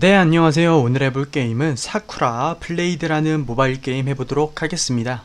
네 안녕하세요. 오늘 해볼 게임은 사쿠라 블레이드라는 모바일 게임 해보도록 하겠습니다.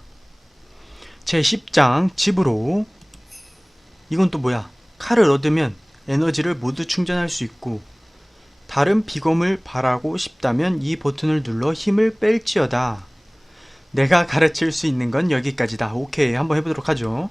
제 10장 집으로. 이건 또 뭐야? 칼을 얻으면 에너지를 모두 충전할 수 있고 다른 비검을 바라고 싶다면 이 버튼을 눌러 힘을 뺄지어다. 내가 가르칠 수 있는 건 여기까지다. 오케이 한번 해보도록 하죠.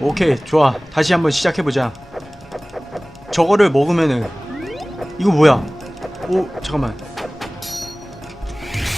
오케이 좋아. 다시 한번 시작해보자. 저거를 먹으면은 이거 뭐야? 오 잠깐만.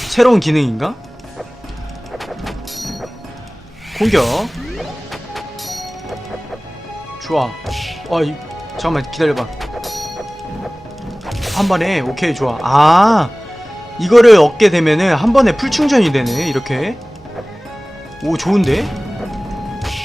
새로운 기능인가? 공격. 좋아. 아이 잠깐만 기다려봐. 한 번에 오케이 좋아. 아 이거를 얻게 되면은 한 번에 풀 충전이 되네 이렇게. 오 좋은데?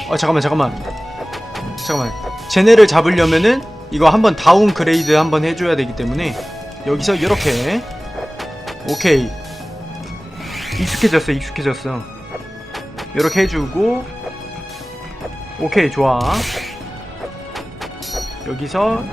아 잠깐만 잠깐만. 잠깐만. 쟤네를 잡으려면은 이거 한번 다운 그레이드 한번 해줘야 되기 때문에 여기서 이렇게. 오케이. 익숙해졌어 익숙해졌어. 이렇게 해주고. 오케이 좋아. 여기서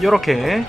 이렇게.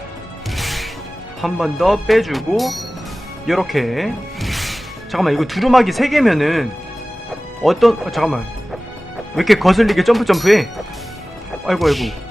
한 번 더 빼주고 이렇게. 잠깐만 이거 두루마기 3개면은 어떤 어, 잠깐만. 왜 이렇게 거슬리게 점프 점프해? 아이고 아이고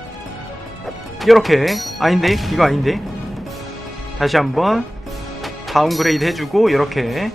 이렇게 아닌데? 이거 아닌데? 다시 한번 다운그레이드 해주고 이렇게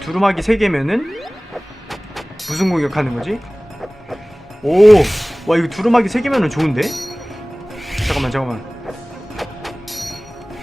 두루마기 3개면은 무슨 공격하는 거지? 오, 와 이거 두루마기 3개면은 좋은데? 잠깐만 잠깐만.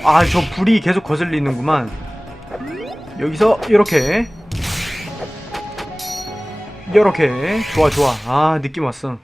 아 저 불이 계속 거슬리는구만. 여기서 이렇게. 이렇게. 좋아 좋아. 아 느낌 왔어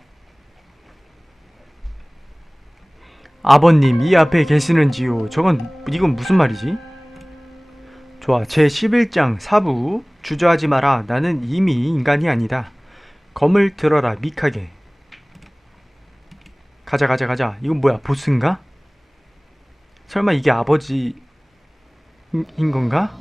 아버님 이 앞에 계시는지요? 저건 이건 무슨 말이지? 좋아 제 11장 4부. 주저하지 마라. 나는 이미 인간이 아니다. 검을 들어라 미카게. 가자 가자 가자. 이건 뭐야 보스인가? 설마 이게 아버지인 인 건가?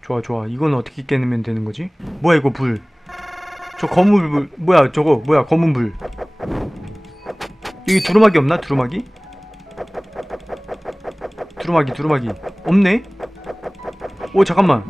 좋아 좋아. 이건 어떻게 깨면 되는 거지? 뭐야 이거 불 저 검은 불 뭐야 저거? 뭐야 검은 불 여기 두루마기 없나? 두루마기? 두루마기 두루마기. 없네? 오 잠깐만.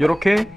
요렇게?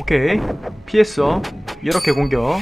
오케이. 피했어. 이렇게 공격.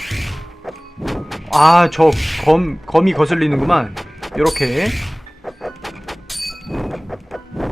아 저 검 검이 거슬리는구만. 요렇게.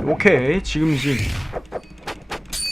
오케이. 지금이지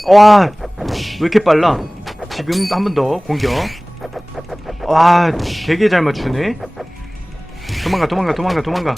와왜 이렇게 빨라? 지금 한 번 더 공격 와 되게 잘 맞추네. 도망가 도망가 도망가 도망가.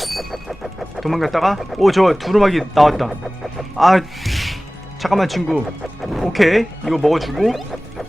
도망갔다가 오 저 두루마기 나왔다. 아 잠깐만 친구. 오케이. 이거 먹어주고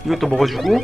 이것도 먹어주고.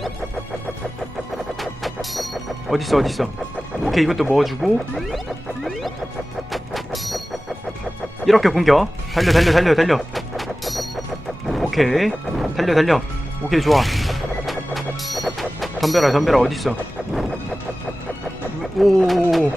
어딨어 어딨어? 오케이 이것도 먹어주고. 이렇게 공격. 달려 달려 달려 달려. 오케이. 달려 달려 오케이 좋아. 덤벼라 덤벼라 어딨어? 오오오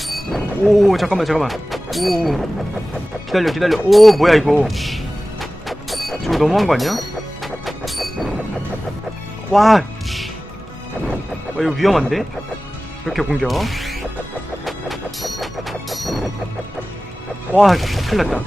오, 잠깐만 잠깐만. 오 기다려 기다려. 오 뭐야 이거? 저거 너무한 거 아니야? 와, 와 이거 위험한데? 이렇게 공격. 와 큰일 났다.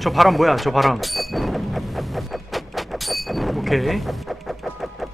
저 바람 뭐야 저 바람 오케이.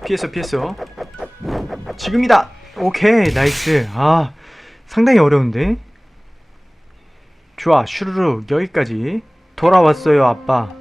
피했어 피했어. 지금이다. 오케이 나이스. 아 상당히 어려운데? 좋아 슈르르 여기까지. 돌아왔어요 아빠.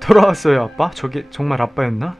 돌아왔어요 아빠? 저게 정말 아빠였나?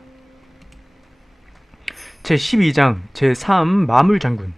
제 12장 제3 마물장군.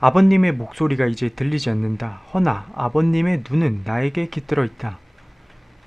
아버님의 목소리가 이제 들리지 않는다. 허나 아버님의 눈은 나에게 깃들어 있다.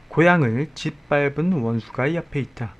고향을 짓밟은 원수가 이 앞에 있다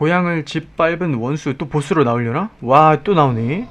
고향을 짓밟은 원수 또 보스로 나오려나? 와 또 나오네.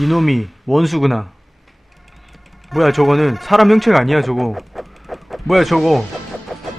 이놈이 원수구나. 뭐야 저거는? 사람 형체가 아니야 저거. 뭐야 저거?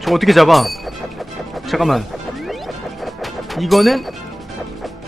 저거 어떻게 잡아? 잠깐만. 이거는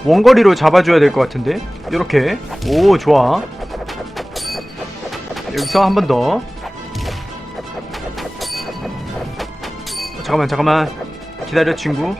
원거리로 잡아줘야 될 것 같은데? 이렇게. 오 좋아. 여기서 한 번 더 잠깐만 잠깐만. 기다려 친구.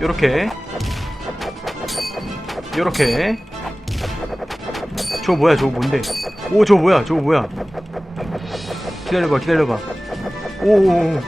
요렇게. 요렇게. 저거 뭐야 저거 뭔데? 오 저거 뭐야 저거 뭐야? 기다려봐 기다려봐. 오오오.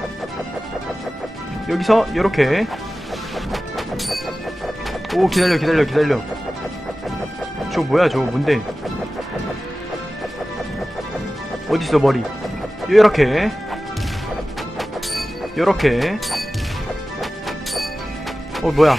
여기서 요렇게. 오 기다려 기다려 기다려. 저거 뭐야 저거 뭔데? 어딨어 머리? 요렇게 요렇게. 어 뭐야?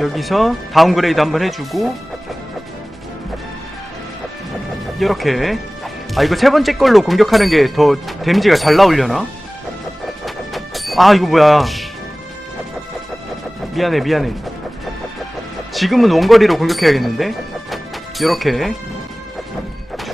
여기서 다운그레이드 한번 해주고. 이렇게. 아 이거 세 번째 걸로 공격하는 게 더 데미지가 잘 나오려나? 아 이거 뭐야? 미안해 미안해. 지금은 원거리로 공격해야겠는데? 이렇게.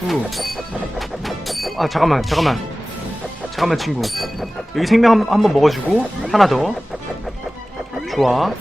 투 아 잠깐만 잠깐만. 잠깐만 친구. 여기 생명 한, 한번 먹어주고 하나 더. 좋아.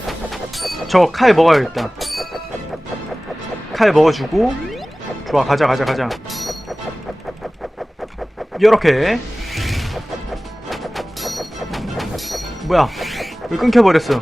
저 칼 먹어야겠다 칼 먹어주고. 좋아 가자 가자 가자. 요렇게. 뭐야? 왜 끊겨버렸어.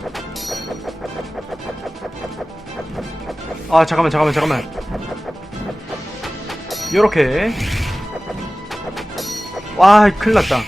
아 잠깐만 잠깐만 잠깐만. 요렇게 와 큰일났다.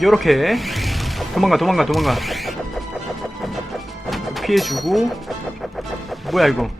요렇게. 도망가 도망가 도망가. 피해주고. 뭐야 이거?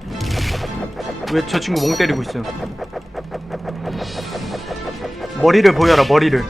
왜 저 친구 멍 때리고 있어? 머리를 보여라 머리를.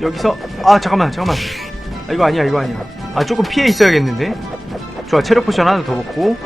여기서 아 잠깐만 잠깐만. 아 이거 아니야 이거 아니야. 아 조금 피해 있어야겠는데? 좋아 체력 포션 하나 더 먹고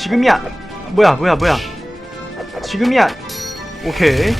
지금이야. 뭐야 뭐야 뭐야. 지금이야. 오케이.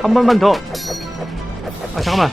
한 번만 더. 아 잠깐만.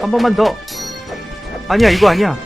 한 번만 더. 아니야 이거 아니야.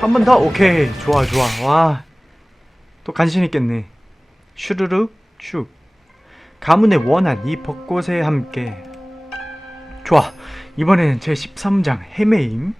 한 번 더? 오케이. 좋아 좋아. 와. 또 간신 있겠네. 슈르륵 슉 가문의 원한 이 벚꽃에 함께. 좋아. 이번에는 제 13장 헤메임.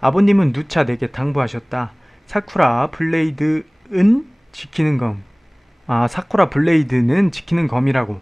아버님은 누차 내게 당부하셨다 사쿠라 블레이드은 지키는 검 아 사쿠라 블레이드는 지키는 검이라고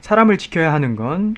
사람을 지켜야 하는 건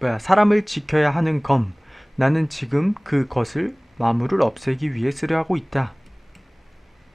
뭐야 사람을 지켜야 하는 검 나는 지금 그 것을 마물을 없애기 위해 쓰려 하고 있다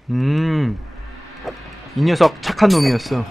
음, 이 녀석 착한 놈이었어.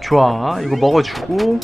좋아, 이거 먹어주고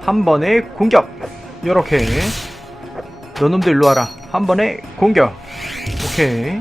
한 번에 공격. 요렇게 너놈들 일로 와라. 한 번에 공격. 오케이.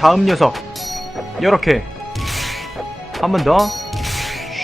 다음 녀석. 요렇게 한 번 더.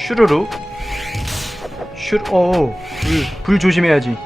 슈르륵. 슈, 오, 불, 불 조심해야지.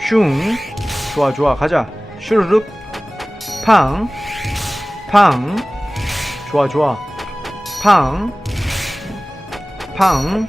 슝. 좋아, 좋아, 가자. 슈르륵. 팡, 팡, 좋아, 좋아, 팡, 팡,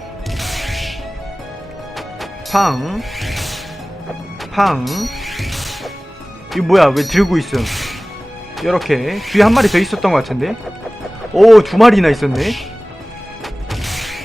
팡, 팡. 이거 뭐야? 왜 들고 있어? 이렇게 뒤에 한 마리 더 있었던 것 같은데? 오, 두 마리나 있었네.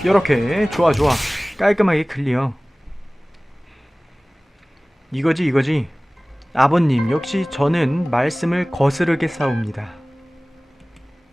이렇게 좋아, 좋아, 깔끔하게 클리어. 이거지, 이거지. 아버님, 역시 저는 말씀을 거스르게 싸웁니다.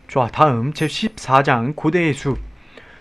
좋아, 다음 제 14장 고대의 숲.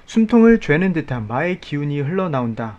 숨통을 죄는 듯한 마의 기운이 흘러나온다.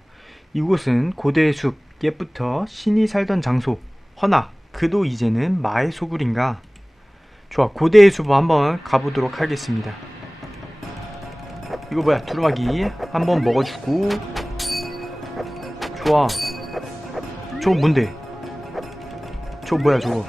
이곳은 고대의 숲, 옛부터 신이 살던 장소. 허나 그도 이제는 마의 소굴인가? 좋아, 고대의 숲 한번 가보도록 하겠습니다. 이거 뭐야, 두루마기 한번 먹어주고. 좋아. 저거 뭔데? 저 뭐야 저거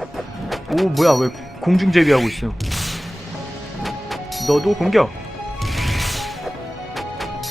오 뭐야 왜 공중제비하고 있어 너도 공격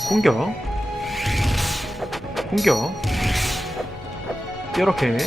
공격 공격 이렇게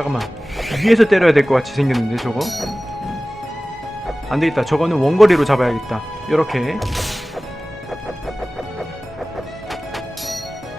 잠깐만. 위에서 때려야 될 것 같이 생겼는데 저거? 안되겠다. 저거는 원거리로 잡아야겠다. 이렇게.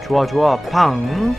좋아 좋아. 팡.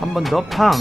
한 번 더 팡.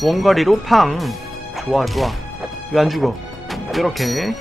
원거리로 팡. 좋아 좋아. 왜 안 죽어? 이렇게.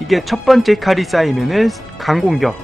이게 첫 번째 칼이 쌓이면은 강공격.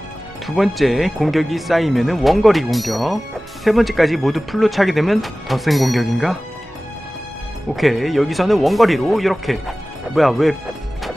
두 번째 공격이 쌓이면은 원거리 공격 세 번째까지 모두 풀로 차게 되면 더 센 공격인가? 오케이 여기서는 원거리로 이렇게. 뭐야 왜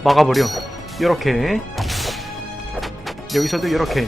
막아버려? 이렇게. 여기서도 이렇게.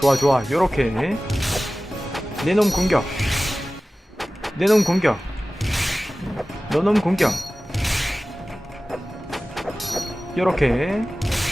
좋아 좋아 이렇게. 내놈 공격. 내놈 공격. 너놈 공격. 이렇게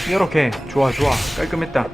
이렇게. 좋아 좋아 깔끔했다.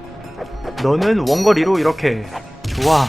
너는 원거리로 이렇게. 좋아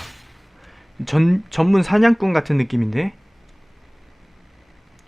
전 전문 사냥꾼 같은 느낌인데?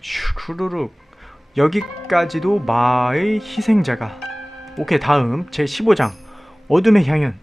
슈르륵 여기까지도 마의 희생자가. 오케이 다음. 제 15장. 어둠의 향연.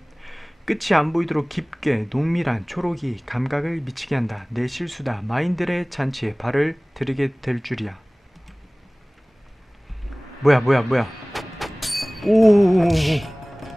끝이 안 보이도록 깊게 농밀한 초록이 감각을 미치게 한다. 내 실수다. 마인들의 잔치에 발을 들이게 될 줄이야. 뭐야 뭐야 뭐야. 오오오오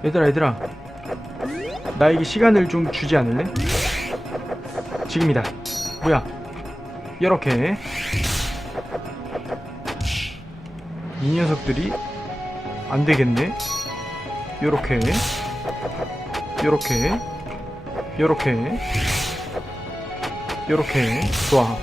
얘들아 얘들아. 나에게 시간을 좀 주지 않을래? 지금이다 뭐야 이렇게 이 녀석들이 안 되겠네. 요렇게, 요렇게, 요렇게, 요렇게. 좋아.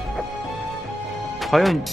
과연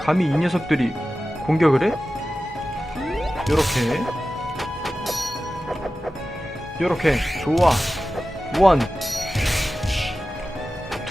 감히 이 녀석들이 공격을 해? 요렇게, 요렇게. 좋아. 원,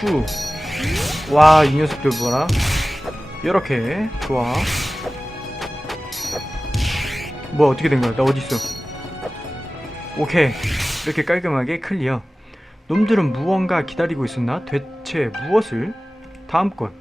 투. 와, 이 녀석들 뭐라? 요렇게. 좋아. 뭐 어떻게 된 거야? 나 어디 있어? 오케이 이렇게 깔끔하게 클리어. 놈들은 무언가 기다리고 있었나? 대체 무엇을? 다음 것.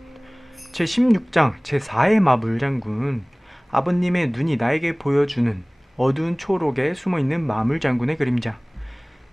제 16장 제 4의 마블 장군. 아버님의 눈이 나에게 보여주는 어두운 초록에 숨어있는 마물 장군의 그림자.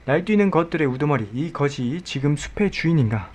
날뛰는 것들의 우두머리. 이 것이 지금 숲의 주인인가?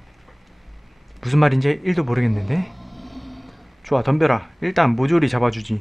무슨 말인지 1도 모르겠는데. 좋아 덤벼라. 일단 모조리 잡아주지.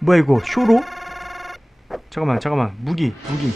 뭐야 이거? 쇼로? 잠깐만 잠깐만. 무기 무기.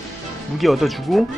무기 얻어주고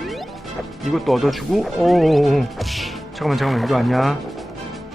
이것도 얻어주고. 오 잠깐만 잠깐만. 이거 아니야.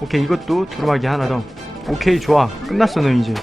오케이 이것도 두루마기 하나 더. 오케이 좋아. 끝났어 너 이제.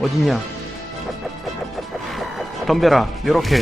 어딨냐? 덤벼라. 요렇게.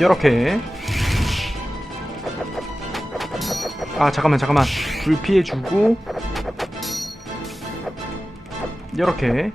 요렇게 아 잠깐만 잠깐만. 불 피해주고. 이렇게.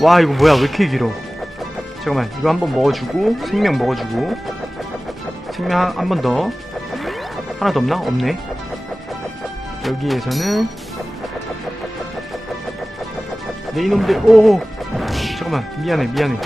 와 이거 뭐야? 왜 이렇게 길어? 잠깐만 이거 한번 먹어주고 생명 먹어주고. 생명 한 번 더. 하나 더 없나? 없네. 여기에서는. 내 이놈들. 오 잠깐만 미안해 미안해.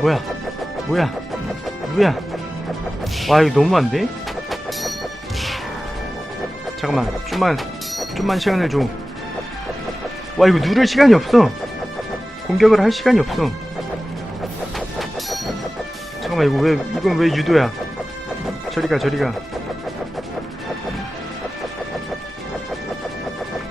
뭐야? 뭐야? 뭐야 와 이거 너무한데? 잠깐만 좀만 좀만 시간을 줘. 와 이거 누를 시간이 없어. 공격을 할 시간이 없어. 잠깐만 이거 왜 이건 왜 유도야? 저리가 저리가.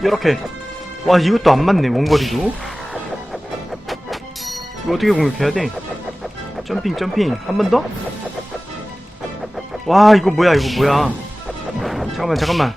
이렇게. 와 이것도 안 맞네 원거리도. 이거 어떻게 공격해야 돼? 점핑 점핑 한 번 더? 와 이거 뭐야 이거 뭐야? 잠깐만 잠깐만.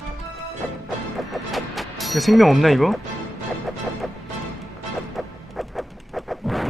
이거 생명 없나 이거?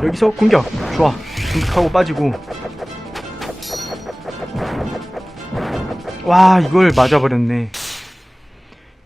여기서 공격. 좋아. 공격하고 빠지고. 와 이걸 맞아버렸네.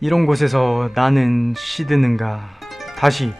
이런 곳에서 나는 시드는가? 다시.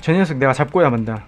저 녀석 내가 잡고야 만다.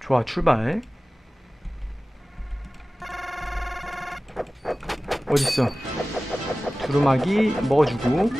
좋아 출발 어딨어? 두루마기 먹어주고.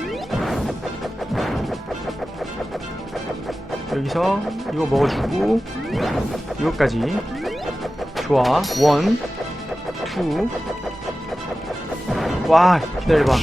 여기서 이거 먹어주고. 이거까지. 좋아. 원, 투. 와 기다려봐.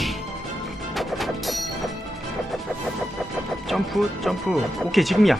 점프 점프. 오케이 지금이야.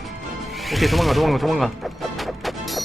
오케이 도망가 도망가 도망가.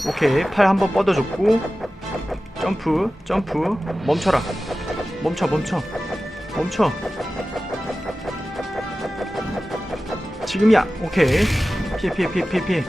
오케이 팔 한번 뻗어줬고. 점프 점프. 멈춰라 멈춰 멈춰. 멈춰. 지금이야. 오케이. 피해 피해 피해 피해 피해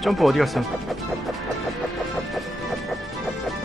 점프 어디 갔어?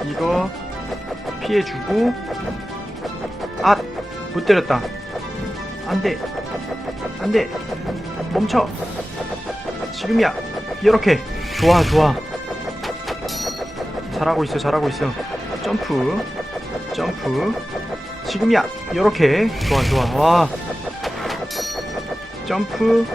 이거 피해주고. 아 못 때렸다. 안돼. 안돼. 멈춰. 지금이야. 이렇게. 좋아 좋아. 잘하고 있어 잘하고 있어. 점프 점프. 지금이야. 요렇게. 좋아 좋아. 와. 점프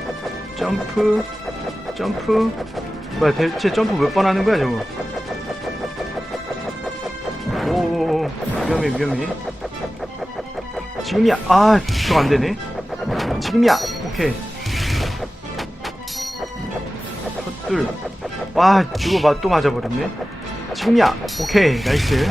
점프 점프. 뭐야 대체 점프 몇 번 하는 거야 저거? 오 위험해 위험해. 지금이야. 아 저거 안 되네. 지금이야. 오케이. 헛둘. 와 마- 또 맞아버렸네. 지금이야. 오케이. 나이스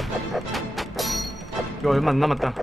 이거 얼마 안 남았다.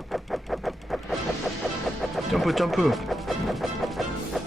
점프 점프.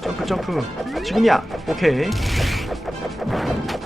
점프 점프. 지금이야. 오케이.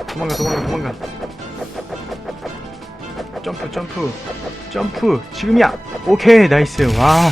도망가 도망가 도망가. 점프 점프. 점프. 지금이야. 오케이. 나이스. 와.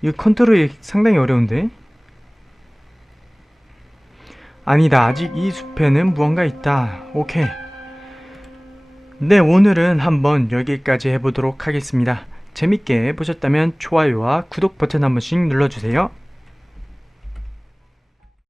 이거 컨트롤이 상당히 어려운데? 아니다. 아직 이 숲에는 무언가 있다. 오케이. 네 오늘은 한번 여기까지 해보도록 하겠습니다 재밌게 보셨다면 좋아요와 구독 버튼 한 번씩 눌러주세요